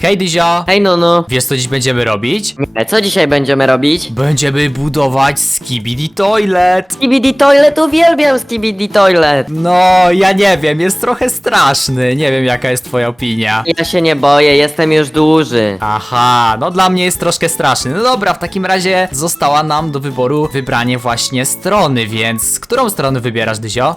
Hej Dyzio! Hej Nunu. Wiesz co dziś będziemy robić? Nie, co dzisiaj będziemy robić? Będziemy budować Skibidi Toilet! Skibidi Toilet, uwielbiam Skibidi Toilet. No, ja nie wiem, jest trochę straszny. Nie wiem jaka jest twoja opinia. Ja się nie boję, jestem już duży. Aha, no dla mnie jest troszkę straszny. No dobra, w takim razie została nam do wyboru wybranie właśnie strony, więc którą stronę wybierasz, Dyzio?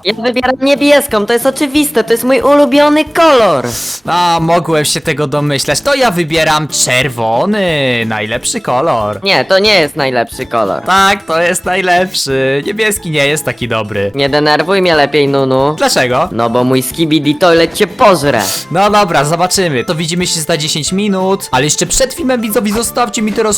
Ja wybieram niebieską, to jest oczywiste, to jest mój ulubiony kolor. A, mogłem się tego domyślać. To ja wybieram czerwony, najlepszy kolor. Nie, to nie jest najlepszy kolor. Tak, to jest najlepszy. Niebieski nie jest taki dobry. Nie denerwuj mnie lepiej, Nunu. Dlaczego? No bo mój Skibidi Toilet cię pożre. No dobra, zobaczymy. To widzimy się za 10 minut. Ale jeszcze przed filmem widzowie zostawcie mi teraz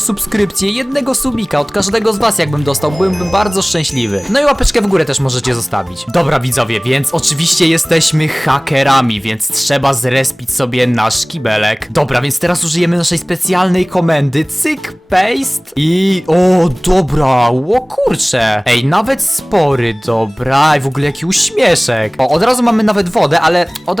subskrypcję. Jednego subika od każdego z was jakbym dostał. Byłbym bardzo szczęśliwy. No i łapeczkę w górę też możecie zostawić. Dobra widzowie, więc oczywiście jesteśmy hakerami, więc trzeba zrespić sobie nasz kibelek. Dobra, więc teraz użyjemy naszej specjalnej komendy. Cyk, paste i... O, dobra, ło kurcze. Ej, nawet spory, dobra. I w ogóle jaki uśmieszek. O, od razu mamy nawet wodę, ale od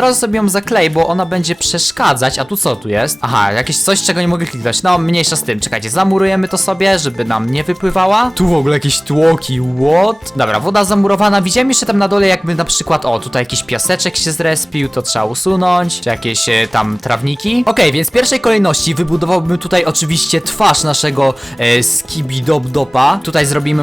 razu sobie ją zakleję, bo ona będzie przeszkadzać. A tu co tu jest? Aha, jakieś coś, czego nie mogę kliknąć. No, mniejsza z tym. Czekajcie, zamurujemy to sobie, żeby nam nie wypływała. Tu w ogóle jakieś tłoki, what? Dobra, woda zamurowana. Widziałem jeszcze tam na dole jakby na przykład, o, tutaj jakiś piaseczek się zrespił, to trzeba usunąć. Czy jakieś e, tam trawniki. Okej, więc pierwszej kolejności wybudowałbym tutaj oczywiście twarz naszego e, skibidobdopa. Tutaj zrobimy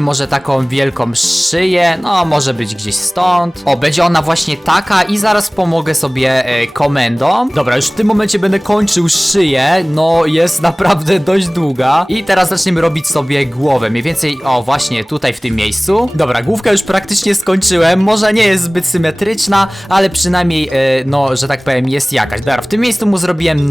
może taką wielką szyję, no może być gdzieś stąd. O, będzie ona właśnie taka i zaraz pomogę sobie e, komendą. Dobra, już w tym momencie będę kończył szyję, no jest naprawdę dość długa. I teraz zaczniemy robić sobie głowę, mniej więcej, o właśnie tutaj w tym miejscu. Dobra, główkę już praktycznie skończyłem, może nie jest zbyt symetryczna, ale przynajmniej, e, no, że tak powiem, jest jakaś. Dobra, w tym miejscu mu zrobiłem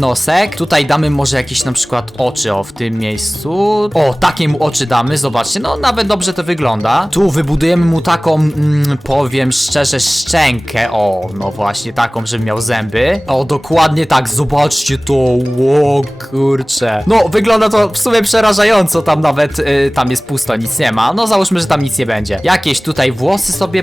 nosek, tutaj damy może jakieś na przykład oczy, o, w tym miejscu. O, takie mu oczy damy, zobaczcie, no nawet dobrze to wygląda. Tu wybudujemy mu taką, mm, powiem szczerze, szczękę, o, no właśnie taką, żeby miał zęby. O, dokładnie tak, zobaczcie to, ło, kurcze. No, wygląda to w sumie przerażająco, tam nawet, y, tam jest pusto, nic nie ma. No, załóżmy, że tam nic nie będzie. Jakieś tutaj włosy sobie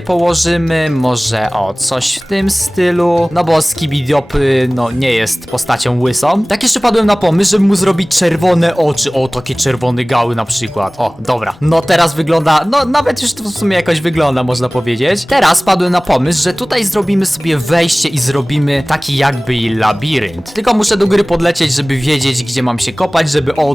położymy, może, o, coś w tym stylu. No, bo Skibidiop, y, no, nie jest postacią łysą. Tak jeszcze padłem na pomysł, żeby mu zrobić czerwone oczy. O, takie czerwone gały na przykład. O, dobra. No, teraz wygląda, no, nawet już to w sumie jakoś wygląda, można powiedzieć. Teraz padłem na pomysł, że tutaj zrobimy sobie wejście i zrobimy taki jakby labirynt. Tylko muszę do góry podlecieć, żeby wiedzieć, gdzie mam się kopać, żeby, o,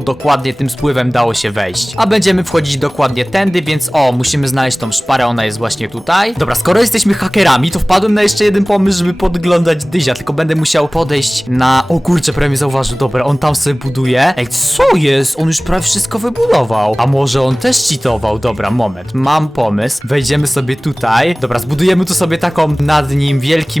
dokładnie tym spływem dało się wejść. A będziemy wchodzić dokładnie tędy, więc, o, musimy znaleźć tą szparę, ona jest właśnie tutaj. Dobra, skoro jesteśmy hakerami, to wpadłem na jeszcze jeden pomysł, żeby podglądać Dyzia, tylko będę musiał podejść na... O kurczę, prawie mnie zauważył, dobra, on tam sobie buduje. Ej, co jest? On już prawie wszystko wybudował. A może on też cheatował? Dobra, moment, mam pomysł. Wejdziemy sobie tutaj. Dobra, zbudujemy tu sobie taką nad nim wielki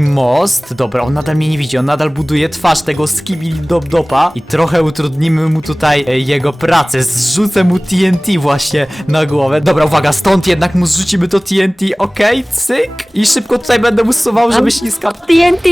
most. Dobra, on nadal mnie nie widzi, on nadal buduje twarz tego skibili dop dopa i trochę utrudnimy mu tutaj e, jego pracę. Zrzucę mu TNT właśnie na głowę. Dobra, uwaga, stąd jednak mu zrzucimy to TNT, okej, cyk. I szybko tutaj będę usuwał, żeby śliska TNT!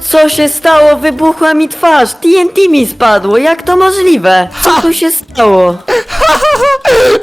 Co się stało? Wybuchła mi twarz. TNT mi spadło. Jak to możliwe? Co tu się stało?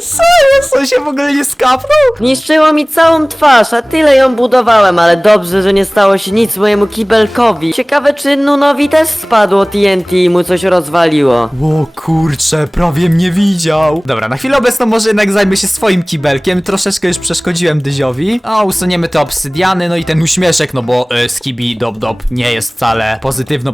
Co jest? On się w ogóle nie skapnął? Niszczyło mi całą twarz, a tyle ją budowałem, ale dobrze, że nie stało się nic mojemu kibelkowi. Ciekawe, czy Nunowi też spadło TNT i mu coś rozwaliło. O kurczę, prawie mnie widział. Dobra, na chwilę obecną może jednak zajmę się swoim kibelkiem. Troszeczkę już przeszkodziłem Dyziowi. A usuniemy te obsydiany, no i ten uśmieszek, no bo y, Skibi Dob Dob nie jest wcale pozytywną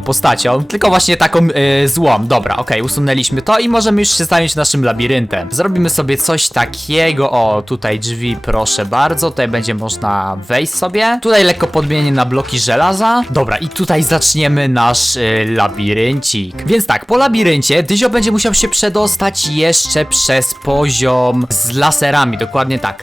postacią, tylko właśnie taką y, złą. Dobra, okej, usunęliśmy to i możemy już się zająć naszym labiryntem. Zrobimy sobie coś takiego. O, tutaj drzwi, proszę bardzo. Tutaj będzie można wejść sobie. Tutaj lekko podmienię na bloki żelaza. Dobra, i tutaj zaczniemy nasz y, labiryncik. Więc tak, po labiryncie Dyzio będzie musiał się przedostać jeszcze przez poziom z laserami. Dokładnie tak,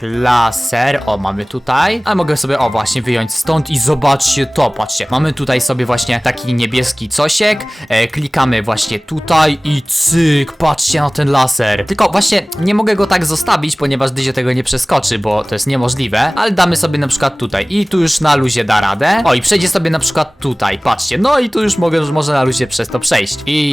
laser. O, mamy tutaj. A mogę sobie, o, właśnie wyjąć stąd i zobaczcie to. Patrzcie, mamy tutaj sobie właśnie taki niebieski cosiek. E, klikamy właśnie tutaj i cyk, patrzcie na ten laser. Tylko właśnie nie mogę go tak zostawić, ponieważ Dyzio tego nie przeskoczy, bo to jest niemożliwe. Ale damy sobie na przykład tutaj i tu już na luzie da radę. O, i przejdzie sobie na przykład tutaj, patrzcie. No i tu już mogę, może na luzie przez to przejść. I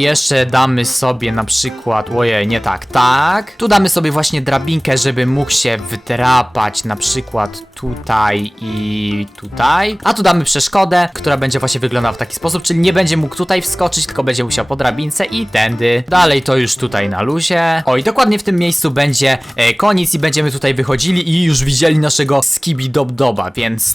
jeszcze damy sobie na przykład, ojej, nie tak, tak. Tu damy sobie właśnie drabinkę, żeby mógł się wdrapać na przykład tutaj i tutaj. A tu damy przeszkodę, która będzie właśnie wyglądała w taki sposób, czyli nie będzie mógł tutaj wskoczyć, tylko będzie musiał po drabince i tędy. Dalej to już tutaj na luzie. O, i dokładnie w tym miejscu będzie e, koniec i będziemy tutaj wychodzili i już widzieli naszego Skibi-Dob-Doba, więc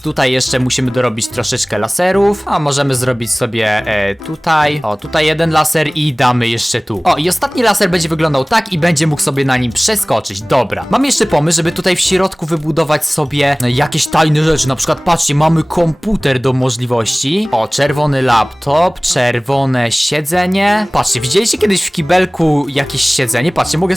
tutaj jeszcze musimy dorobić troszeczkę laserów, a możemy zrobić sobie e, tutaj, o, tutaj jeden laser i damy jeszcze tu. O, i ostatni laser będzie wyglądał tak i będzie mógł sobie na nim przeskoczyć. Dobra. Mam jeszcze pomysł, żeby tutaj w środku wybudować sobie e, jakieś tajne rzeczy. Na przykład, patrzcie, mamy komputer do możliwości. O, czerwony laptop, czerwone siedzenie. Patrzcie, widzieliście kiedyś w kibelku jakieś siedzenie? Patrzcie, mogę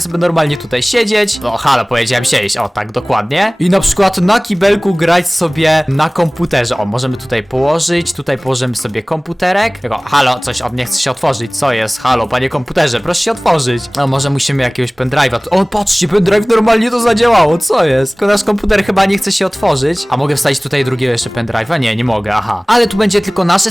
sobie normalnie tutaj siedzieć. O, halo, powiedziałem siedzieć. O, tak, dokładnie. I na przykład na kibelku grać sobie na komputerze. O, możemy tutaj położyć. Tutaj położymy sobie komputerek. Tylko, halo, coś od mnie chce się otworzyć. Co jest? Halo, panie komputerze, proszę się otworzyć. O, może musimy jakiegoś pendrive'a. O, patrzcie, pendrive normalnie to zadziałało. Co jest? Tylko nasz komputer chyba nie chce się otworzyć. A mogę wstawić tutaj drugiego jeszcze pendrive'a? Nie, nie mogę, aha. Ale tu będzie tylko nasze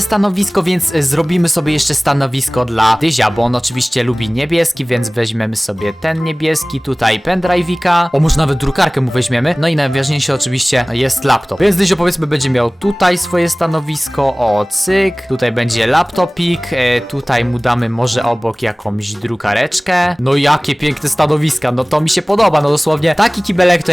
stanowisko, więc y, zrobimy sobie jeszcze stanowisko dla Dyzia, bo on oczywiście lubi niebieski, więc weźmiemy sobie ten niebieski, tutaj pendrive'ika. O, może nawet drukarkę mu weźmiemy. No i najważniejsze oczywiście jest laptop. Więc Dyzio powiedzmy będzie miał tutaj swoje stanowisko. O, cyk. Tutaj będzie laptopik. E, tutaj mu damy może obok jakąś drukareczkę. No jakie piękne stanowiska, no to mi się podoba, no dosłownie taki kibelek to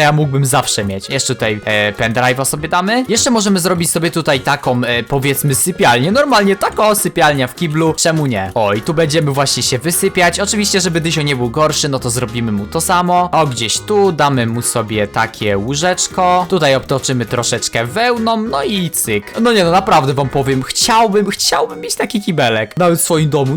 ja mógłbym zawsze mieć. Jeszcze tutaj e, pendrive'a sobie damy. Jeszcze możemy zrobić sobie tutaj taką, e, powiedzmy, sypialnię. Normalnie taką sypialnia w kiblu, czemu nie? O, i tu będziemy właśnie się wysypiać. Oczywiście, żeby Dysio nie był gorszy, no to zrobimy mu to samo. O, gdzieś tu damy mu sobie takie łóżeczko. Tutaj obtoczymy troszeczkę wełną, no i cyk. No nie, no naprawdę wam powiem, chciałbym, chciałbym mieć taki kibelek. Nawet w swoim domu,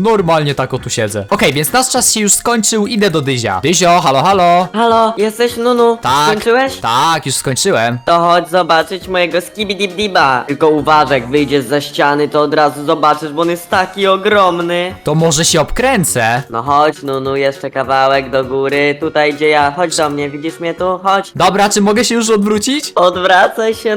normalnie tak o tu siedzę. Okej, więc nasz czas się już skończył, idę do Dyzia. Dyzio, halo, halo. Halo, jesteś Nunu? Tak. Skończyłeś? Tak, już skończyłem. To chodź zobaczyć mojego skibidibdiba. Tylko uważaj, jak wyjdziesz za ściany, to od razu zobaczysz, bo on jest taki ogromny. To może się obkręcę. No chodź, Nunu, jeszcze kawałek do góry. Tutaj gdzie ja. Chodź do mnie, widzisz mnie tu? Chodź. Dobra, czy mogę się już odwrócić? Odwracaj się,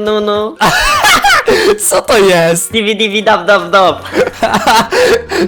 Nunu. Co to jest? Skibidibidab dab dab.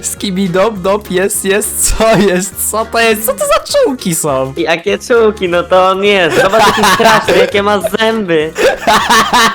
Skibi dop dop, jest, jest, co jest? Co to jest? Co to za czułki są? Jakie czułki, no to on jest. Zobacz jaki straszny, jakie ma zęby.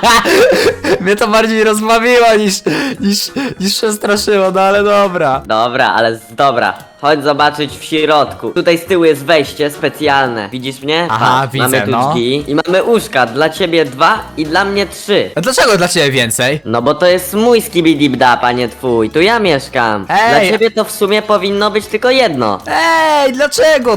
Mnie to bardziej rozbawiło niż, niż, niż przestraszyło, no ale dobra. Dobra, ale z, dobra. Chodź zobaczyć w środku. Tutaj z tyłu jest wejście specjalne. Widzisz mnie? Aha, widzę, Mamy tu no. drzwi i mamy łóżka. Dla ciebie dwa i dla mnie trzy. A dlaczego dla ciebie więcej? No bo to jest mój skibidibdap, a nie twój. Tu ja mieszkam. Ej! Dla ciebie to w sumie powinno być tylko jedno. Ej, dlaczego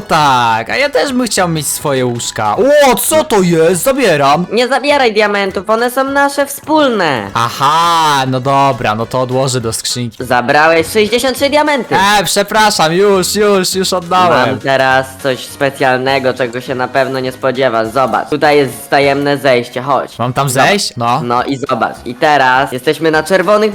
tak? A ja też bym chciał mieć swoje łóżka. O, co to jest? Zabieram. Nie zabieraj diamentów, one są nasze wspólne. Aha, no dobra, no to odłożę do skrzynki. Zabrałeś 63 diamenty. Ej, przepraszam, już, już, już Mam oddałem. teraz coś specjalnego, czego się na pewno nie spodziewasz. Zobacz, tutaj jest tajemne zejście, chodź. Mam tam zejść? No. No i zobacz, i teraz jesteśmy na czerwonych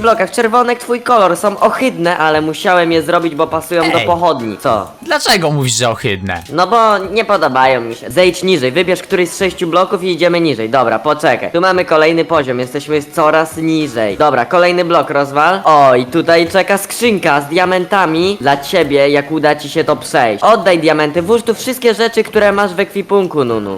blokach. Czerwonek twój kolor, są ohydne, ale musiałem je zrobić, bo pasują do Ej. pochodni. Co? Dlaczego mówisz, że ohydne? No bo nie podobają mi się. Zejdź niżej, wybierz któryś z sześciu bloków i idziemy niżej. Dobra, poczekaj. Tu mamy kolejny poziom, jesteśmy coraz niżej. Dobra, kolejny blok rozwal. O, i tutaj czeka skrzynka z diamentami dla ciebie, jak uda ci się to przejść. Oddaj diamenty, włóż tu wszystkie rzeczy, które masz w ekwipunku, Nunu.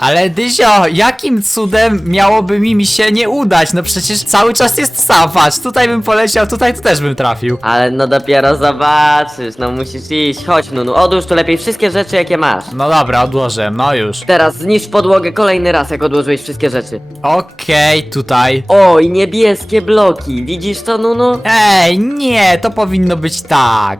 Ale Dyzio, jakim cudem miałoby mi, mi się nie udać? No przecież cały czas jest sam, patrz, tutaj bym poleciał, tutaj to też bym trafił. Ale no dopiero zobaczysz, no musisz iść. Chodź, Nunu, odłóż tu lepiej wszystkie rzeczy, jakie masz. No dobra, odłożę, no już. Teraz zniszcz podłogę kolejny raz, jak odłożyłeś wszystkie rzeczy. Okej, tutaj. Oj, niebieskie bloki, widzisz to, Nunu? Ej, nie, to powinno być tak.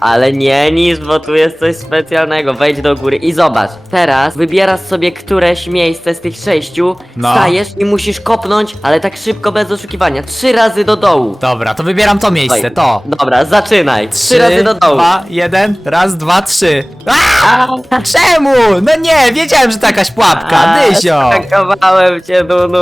Ale nie niż, bo tu jest coś specjalnego. Wejdź do góry i zobacz. Teraz wybierasz sobie któreś miejsce z tych sześciu, No. stajesz i musisz kopnąć, ale tak szybko, bez oszukiwania. Trzy razy do dołu. Dobra, to wybieram to miejsce, to. Dobra, zaczynaj. Trzy, razy do dołu. dwa, jeden, raz, dwa, trzy. A! Czemu? No nie, wiedziałem, że to jakaś pułapka, A, Dyzio. Skakowałem cię, Nunu.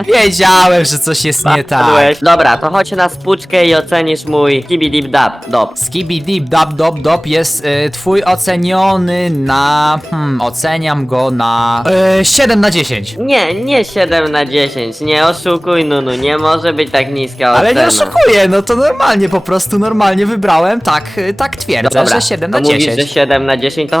Wiedziałem, że coś jest nie tak. Padłeś. Dobra, to chodź na spłuczkę i ocenisz mój kibidib dab. Dob. Skibi Deep Dab Dob Dob jest y, twój oceniony na... Hmm, oceniam go na... Y, 7 na 10. Nie, nie 7 na 10. Nie oszukuj, Nunu. Nie może być tak niska Ale nie ocena? oszukuję, no to normalnie, po prostu normalnie wybrałem, tak, y, tak twierdzę, że 7 na to mówisz, 10. że 7 na 10, to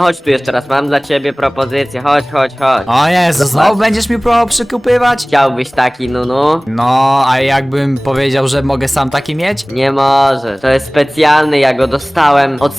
chodź tu jeszcze raz, mam dla ciebie propozycję, chodź, chodź, chodź. O Jezu, znowu będziesz mi próbował przykupywać? Chciałbyś taki, Nunu? No, a jakbym powiedział, że mogę sam taki mieć? Nie możesz, to jest specjalny, ja go dostałem od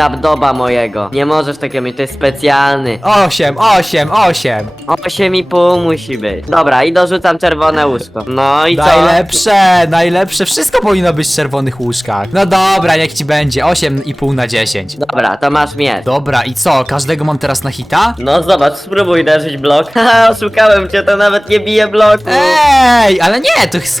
Skibidabdoba mojego. Nie możesz takiego mieć, to jest specjalny. 8, 8, 8. 8,5 musi być. Dobra, i dorzucam czerwone łóżko. No i co? Najlepsze, najlepsze, wszystko powinno być w czerwonych łóżkach. No dobra, niech ci będzie, 8,5 na 10. Dobra, to masz mieć. Dobra, i co, każdego mam teraz na hita? No zobacz, spróbuj uderzyć blok. Haha, oszukałem cię, to nawet nie bije bloku. Ej, ale nie, to jest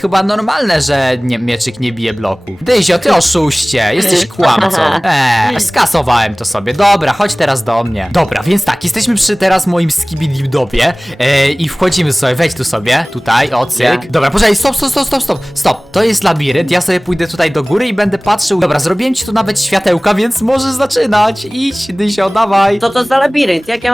chyba normalne, że nie, mieczyk nie bije bloku. Dyzio, ty oszuście, jesteś kłamcą. Eee, skasowałem to sobie. Dobra, chodź teraz do mnie. Dobra, więc tak, jesteśmy przy teraz moim skibidibdobie e, i wchodzimy sobie, wejdź tu sobie, tutaj, o cyk. Ja. Dobra, poczekaj, stop, stop, stop, stop, stop, stop. To jest labirynt, ja sobie pójdę tutaj do góry i będę patrzył. Dobra, zrobiłem ci tu nawet światełka, więc możesz zaczynać. Idź, Dyzio, dawaj. Co to za labirynt? Jak ja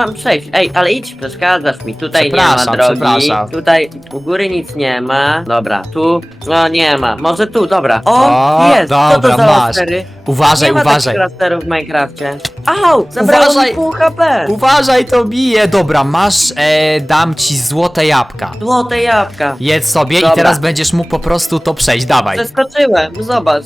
mam przejść? Ej, ale idź, przeszkadzasz mi. Tutaj nie ma Przepraszam, drogi. przepraszam. Tutaj u góry nic nie ma. Dobra, tu. No nie ma. Może tu, dobra. O, O, jest! Co dobra, to za masz. lasery? Uważaj, nie ma uważaj. takich laserów w Minecrafcie. Au! Zabrało Uważaj. mi pół HP! Uważaj, to bije. Dobra, masz, e, dam ci złote jabłka. Złote jabłka. Jedz sobie Dobra. i teraz będziesz mógł po prostu to przejść, dawaj. Przeskoczyłem, zobacz,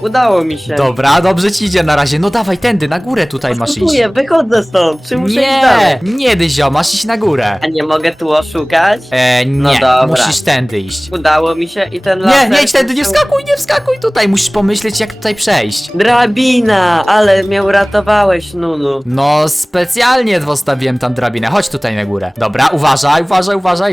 udało mi się. Dobra, dobrze ci idzie na razie. No dawaj, tędy, na górę tutaj masz iść. Poszukuję, wychodzę stąd. Czy muszę iść Nie, dalej? nie Dyzio, masz iść na górę. A nie mogę tu oszukać? E, No nie, dobra. musisz tędy iść. Udało mi się i ten Nie, laser... nie idź tędy, nie wskakuj, nie wskakuj tutaj. Musisz pomyśleć, jak tutaj przejść. Drabina, ale mnie uratowałeś, Nunu. No, specjalnie postawiłem tam drabinę. Chodź tutaj na górę. Dobra, uważaj, uważaj, uważaj,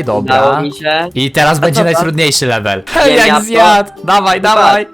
Udało dobra. mi się. I teraz będzie najtrudniejszy level. Hej, jak jabłko. zjadł. Dawaj, dawaj.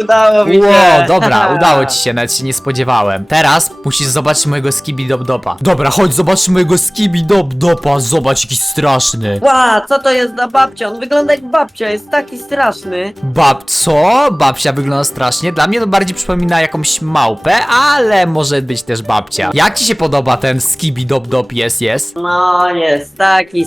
Udało mi się. Ło, dobra, udało ci się, nawet się nie spodziewałem. Teraz musisz zobaczyć mojego skibidobdopa. Dobra, chodź, zobacz mojego skibidobdopa. Zobacz, jaki straszny. Ła, co to jest za babcia? On wygląda jak babcia, jest taki straszny. Bab, co? Babcia wygląda strasznie. Dla mnie to bardziej przypomina jakąś małpę, ale może być też babcia. Jak ci się podoba ten skibidobdop jest, jest? No, jest taki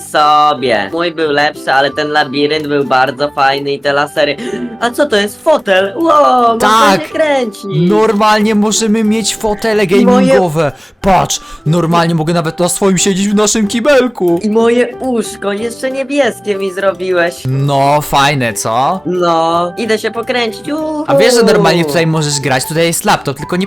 sobie. Mój był lepszy, ale ten labirynt był bardzo fajny i te lasery. A co to jest? Fotel? Tak. tak. się kręci. Normalnie możemy mieć fotele gamingowe. Patrz, normalnie mogę nawet na swoim siedzieć w naszym kibelku. I moje uszko, jeszcze niebieskie mi zrobiłeś. No, fajne, co? No, idę się pokręcić. Uhu. A wiesz, że normalnie tutaj możesz grać, tutaj jest laptop, tylko nie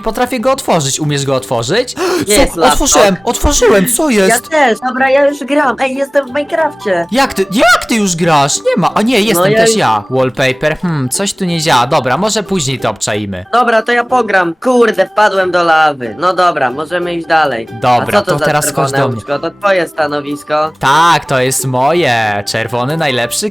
potrafię go otworzyć. Umiesz go otworzyć? Co? jest laptop? Otworzyłem, otworzyłem, co Ja jest? też, dobra, ja już gram. Ej, jestem w Minecrafcie. Jak ty, jak ty już grasz? Nie ma, a nie, jestem No ja też już- ja. Wallpaper, hmm, coś tu nie działa. Dobra, może później to obczaimy. Dobra, to ja pogram. Kurde, wpadłem do lawy. No dobra, możemy iść dalej. Dobra, A co to, to za teraz czerwone chodź do mnie. łóżko? To twoje stanowisko? Tak, to jest moje. Czerwony najlepszy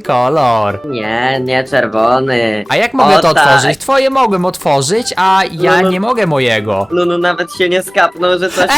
kolor. Nie, nie czerwony. A jak mogę O, to tak. otworzyć? Twoje mogłem otworzyć, a ja No, no. nie mogę mojego. Lunu nawet się nie skapnął, że coś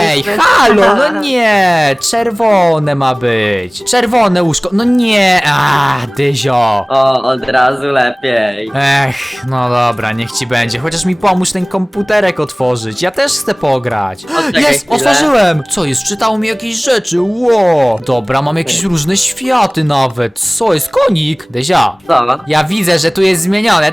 Ej, nie halo, no nie, czerwone ma być. Czerwone łóżko, no nie, a, dyzio. O, od razu lepiej. Ech, no dobra, niech ci będzie. Chociaż mi pomóż ten komputerek otworzyć. Ja też chcę pograć. Jest, chwilę. otworzyłem. Co jest? Czytało mi jakieś rzeczy. Ło. Dobra, mam jakieś różne światy nawet. Co jest? Konik. Dyzia. Co? Ja widzę, że tu jest zmienione.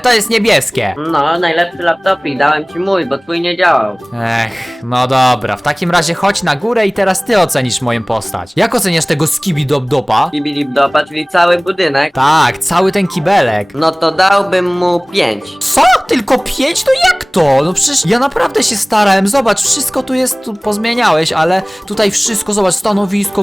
To jest niebieskie. No, najlepszy laptopik, dałem ci mój, bo twój nie działał. Ech, no dobra. W takim razie chodź na górę i teraz ty ocenisz moją postać. Jak oceniasz tego skibidobdopa? Bibilibdopa, czyli cały budynek. Tak, cały ten kibelek. No to dałbym mu 5. Co? Tylko pięć? To jak to? No przecież ja naprawdę się starałem. Zobacz, wszystko tu jest, tu pozmieniałeś, ale tutaj wszystko, zobacz, stanowisko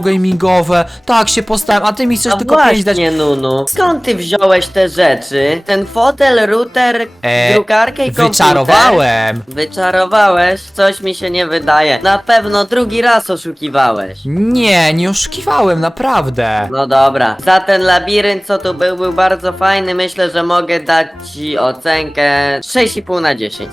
gamingowe. Tak się postałem, a ty mi chcesz A tylko pięć dać. właśnie, Nunu. Skąd ty wziąłeś te rzeczy? Ten fotel, router, E, drukarkę i komputer? Wyczarowałem. Wyczarowałeś? Coś mi się nie wydaje. Na pewno drugi raz oszukiwałeś. Nie, nie oszukiwałem, naprawdę. No dobra. Za ten labirynt, co tu był, był bardzo fajny. Myślę, że mogę dać ci ocenkę 6,5 na 10.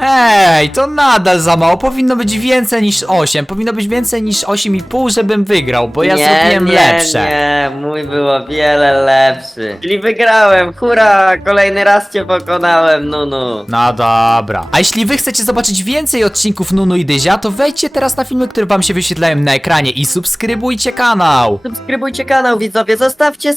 Ej, to nadal za mało. Powinno być więcej niż 8. Powinno być więcej niż 8,5, żebym wygrał, bo ja zrobiłem nie, lepsze. Nie, mój było o wiele lepszy. Czyli wygrałem, hurra! Kolejny raz cię pokonałem, Nunu. No dobra. A jeśli wy chcecie zobaczyć więcej odcinków Nunu i Dyzia, to wejdźcie teraz na filmy, które wam się wyświetlają na ekranie i subskrybujcie kanał. Subskrybujcie kanał, widzowie, zostawcie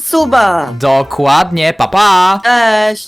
suba! Dokładnie, papa! Pa. Cześć!